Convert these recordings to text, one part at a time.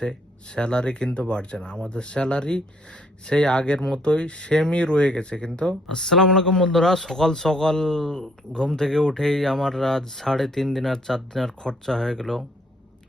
বাড়ছে স্যালারি কিন্তু বাড়ছে না। আমাদের স্যালারি সেই আগের মতোই সেমই রয়ে গেছে কিন্তু। আসসালামু আলাইকুম বন্ধুরা, সকাল সকাল ঘুম থেকে উঠেই আমার আজ সাড়ে তিন দিন আর চার দিন আর খরচা হয়ে গেল।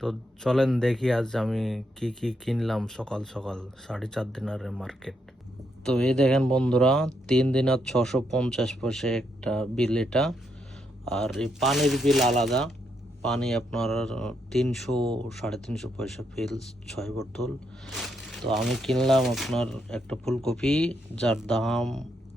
তো চলেন দেখি আজ আমি কি কি কিনলাম সকাল সকাল, সাড়ে চার দিনারের মার্কেট তো এই দেখেন বন্ধুরা, তিন দিন আর ছশো পঞ্চাশ পয়সা একটা বিল এটা। আর এই পানির বিল আলাদা। পানি আপনার তিনশো, সাড়ে তিনশো পয়সা বিল ছয় বোতল। তো আমি কিনলাম আপনার একটা ফুলকপি, যার দাম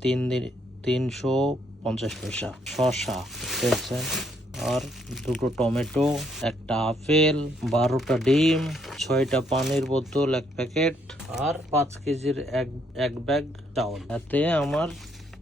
তিন তিনশো পঞ্চাশ পয়সা, শসা, দেখছেন? আর দুটো টমেটো, একটা আপেল, বারোটা ডিম, ছয়টা পানির বোতল, এক প্যাকেট, আর পাঁচ কেজির এক এক ব্যাগ চাউল। এতে আমার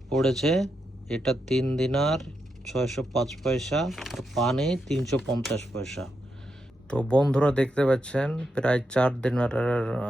পড়েছে, এটা তিন দিনার ছয়শো পাঁচ পয়সা, আর পানি তিনশো পঞ্চাশ পয়সা। তো বন্ধুরা দেখতে পাচ্ছেন, প্রায় চার দিনের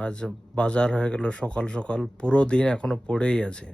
আজ বাজার হয়ে গেল সকাল সকাল, পুরো দিন এখনও পড়েই আছে।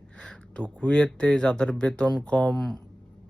তো কুয়েতে যাদের বেতন কম,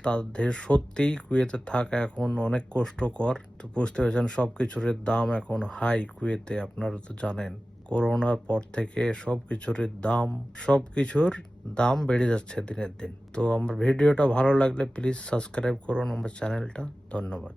তাদের সত্যিই কুয়েতে থাকা এখন অনেক কষ্টকর। তো বুঝতে পেরেছেন সব কিছুর দাম এখন হাই কুয়েতে, আপনারা তো জানেন। করোনার পর থেকে সব কিছুর দাম সব কিছুর দাম বেড়ে যাচ্ছে দিনের দিন। তো আমার ভিডিওটা ভালো লাগলে প্লিজ সাবস্ক্রাইব করুন আমার চ্যানেলটা ধন্যবাদ।